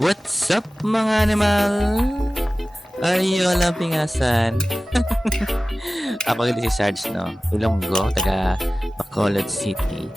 What's up mga animal? Ayo lang pingasan. Ako hindi si Sarge, no? Ilonggo, taga Bacolod City,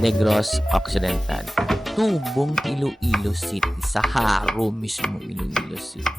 Negros Occidental. Tubong Iloilo City, sa Haro mismo Iloilo City.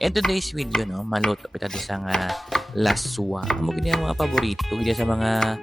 In today's video, no, maluto kita sa nga laswa. Amo gini ang mga paborito, gini sa mga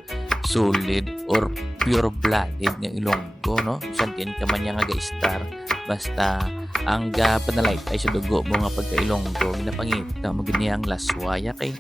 solid or pure-blooded nga Ilonggo, no? Santin ka man nga ga-star. Basta ang ga panalay ay sa dugo mo nga pagkailonggo ginapangita mo gini ang laswaya kay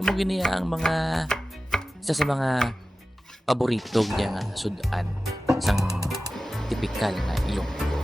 mo gini ang mga isa sa mga paborito niya nga sudan isang tipikal na ilonggo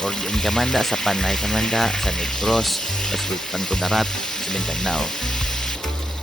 or diyan ka manda sa Panay ka manda sa Negros sa Sultan Kudarat sa Mindanao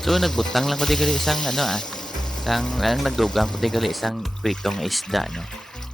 so nagbutang lang ko di isang ano ah isang ang nagdugang ko di gali isang pritong isda no?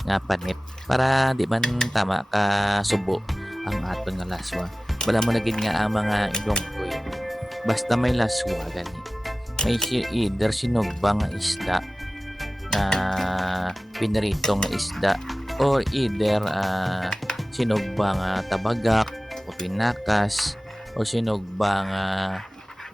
Nga panit. Para di man tama ka subo ang aton nga laswa. Wala mo naging nga ang mga ilonggoy basta may laswa gani. May si either sinugbang isda na pinaritong nga isda or either ah, sinugbang nga tabagak o pinakas o sinugbang nga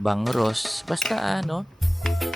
bangros. Basta ano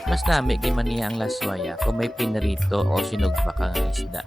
mas nami kay man niya ang laswaya kung may pinarito o sinugba ka nga isda.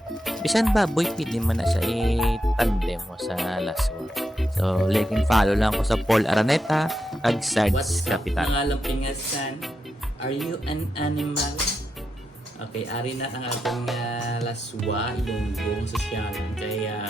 Bisan baboy, pwede man na siya i-tandem mo sa laswa. So, like and follow lang ko sa Paul Araneta kag Sarge What's up mga lampingasan? Are you an animal? Okay, ari na ang atong uh, laswa, ilunggong, sosyalan. Kaya,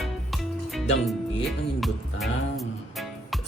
danggit ang imbutang.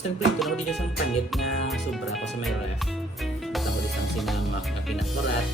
Nagprito na ko dito sa panit na sobra pa sa may ref. Sinamak na pinakbarat.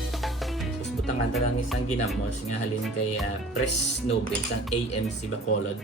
Tapos butangan lang isang ginamos nga halin kay uh, Press Nobel sang AMC Bacolod.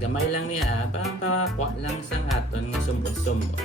Gamay lang niya, ah. parang pakakwa lang sa aton nga sumbot-sumbot.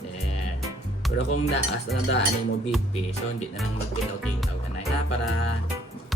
Yeah. Pero kung daas na daanin mo BP, so hindi na lang magtinaw-tinaw ka na ha, para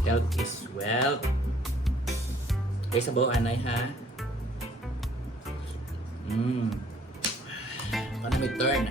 health is wealth. Okay, sabaw anay ha. Mmm. Paano may turn?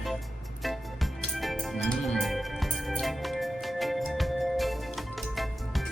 Mmm.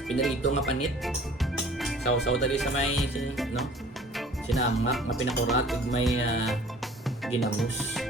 Pinarito nga panit. Saw-saw dali sa may, no? Sinamak, nga ug may ah, ginamos.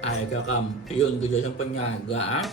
Ay, kakampiyon ko dyan sa panyaga, ah.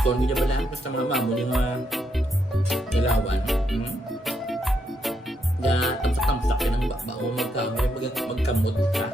Namigton, hindi ba lang basta mga mamuli mga galawan. Hmm? Na tamsak-tamsak yan ang bakbao magkamay, mag magkamot ka.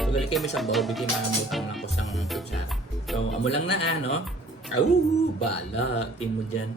So, gali kayo may sabaw, bigay mamutang lang ko sa kutsara. So, amo lang na, ano? Au, bala, tin mo dyan.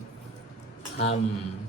Ham.